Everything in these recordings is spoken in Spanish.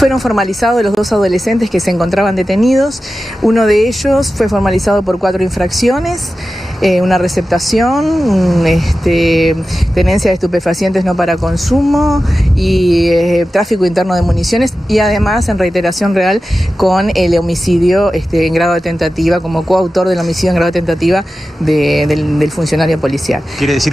Fueron formalizados los dos adolescentes que se encontraban detenidos. Uno de ellos fue formalizado por cuatro infracciones. Eh, una receptación, este, tenencia de estupefacientes no para consumo y eh, tráfico interno de municiones y además en reiteración real con el homicidio este, en grado de tentativa, como coautor del homicidio en grado de tentativa del, funcionario policial. Quiere decir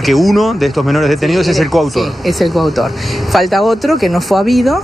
que uno de estos menores detenidos es el coautor. Sí, es el coautor. Falta otro que no fue habido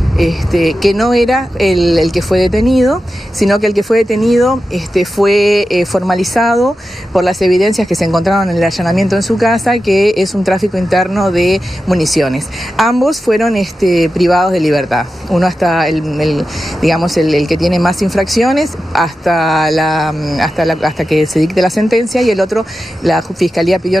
este, que no era el, que fue detenido, sino que el que fue detenido este, fue eh, formalizado por las evidencias que se encontraron en el allanamiento en su casa, que es un tráfico interno de municiones. Ambos fueron este, privados de libertad, uno hasta el, digamos el, que tiene más infracciones hasta la, hasta hasta que se dicte la sentencia y el otro la fiscalía pidió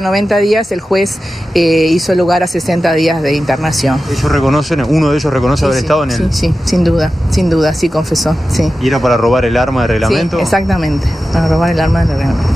90 días, el juez eh, hizo lugar a 60 días de internación. Ellos reconocen, uno de ellos reconoce haber estado Sí, sí, sin duda, sin duda, sí confesó, sí. ¿Y era para robar el arma de reglamento? Sí, exactamente, para robar el arma de reglamento.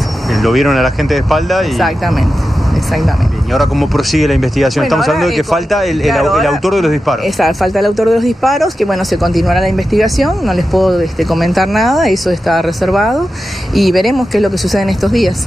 Lo vieron a la gente de espalda y... Exactamente. Exactamente. ¿Y ahora cómo prosigue la investigación? Estamos hablando de que falta el, autor de los disparos. Exacto, falta el autor de los disparos, que bueno, se continuará la investigación, no les puedo este, comentar nada, eso está reservado y veremos qué es lo que sucede en estos días.